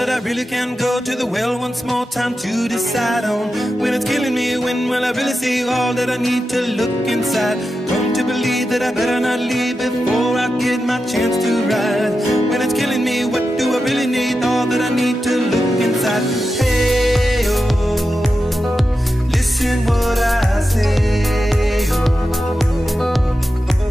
that I really can go to the well once more? Time to decide on when it's killing me. When will I really see all that I need to look inside? Come to believe that I better not leave before I get my chance to ride. When it's killing me, what do I really need? All that I need to look inside.